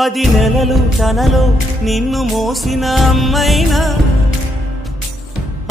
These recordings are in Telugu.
పది నెలలు తనలో నిన్ను మోసిన అమ్మైనా?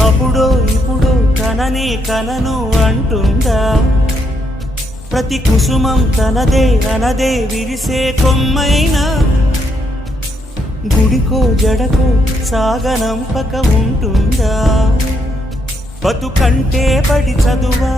అప్పుడో ఇప్పుడో కననే కనను అంటుందా? ప్రతి కుసుమం తనదే అనదే విరిసే కొమ్మైనా? గుడికో జడకో సాగనంపక ఉంటుందా? బతుకంటే పడి చదువా?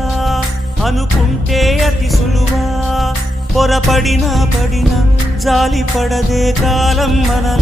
అనుకుంటే అతి సులువా? పొరపడినా పడినా జాలి పడదే కాలం మనలాగా